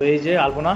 তো এই যে আলপনা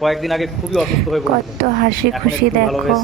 কয়েকদিন আগে খুবই অসুস্থ হয়ে পড়েছিল কত হাসি খুশি দেখো।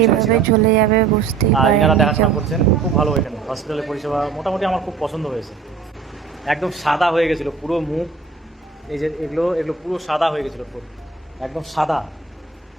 এইভাবে চলে যাবে বুঝতেই আর এনারা দেখাশোনা করছেন খুব ভালো এখানে হসপিটালের পরিষেবা মোটামুটি আমার খুব পছন্দ হয়েছে। একদম সাদা হয়ে গেছিল পুরো মুখ এই যে এগুলো এগুলো পুরো সাদা হয়ে গেছিল পুরো একদম সাদা।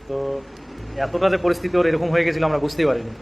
তো এতটা যে পরিস্থিতি ওর এরকম হয়ে গেছিল আমরা বুঝতেই পারিনি।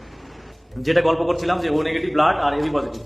যেটা গল্প করছিলাম যে ও নেগেটিভ ব্লাড আর এবি পজিটিভ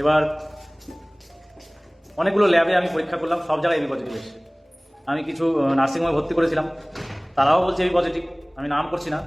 এবার অনেকগুলো ল্যাবে আমি পরীক্ষা করলাম, সব জায়গায় এবি পজিটিভ এসেছে। আমি কিছু নার্সিংহোমে ভর্তি করেছিলাম। তারাও বলছে এবি পজিটিভ আমি নাম করছি না।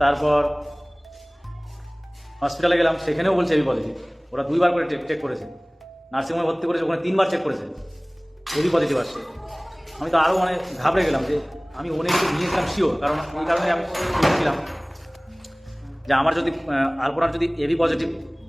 তারপর হসপিটালে গেলাম, সেখানেও বলছে এবি পজিটিভ ওরা দুইবার করে চেক চেক করেছে। নার্সিংহোমে ভর্তি করেছে, ওখানে তিনবার চেক করেছে। এবি পজিটিভ আসছে। আমি তো আরও মানে ঘাবড়ে গেলাম যে আমি অনেক নিয়েছিলাম শিওর কারণ এই কারণে আমি যে আমার যদি আলপনার যদি এবি পজিটিভ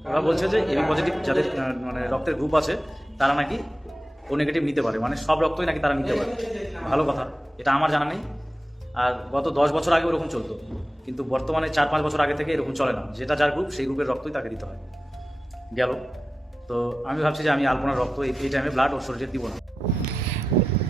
ওরা বলছে যে এবি পজিটিভ যাদের মানে রক্তের গ্রুপ আছে, তারা নাকি ও নেগেটিভ নিতে পারে। মানে সব রক্তই নাকি তারা নিতে পারে। ভালো কথা। এটা আমার জানা নেই। আর গত দশ বছর আগে ওরকম চলতো। কিন্তু বর্তমানে চার পাঁচ বছর আগে থেকে এরকম চলে না। যেটা যার গ্রুপ সেই গ্রুপের রক্তই তাকে দিতে হয়। গেল। তো আমি ভাবছি যে আমি আলপনার রক্ত এই- টাইমে ব্লাড ওর শরীরে দিব না।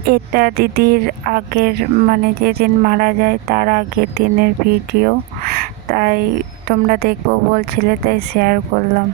এটা দিদির আগের মানে যেদিন মারা যায় তার আগের দিনের ভিডিও তাই তোমরা দেখব বলছিলে তাই শেয়ার করলাম।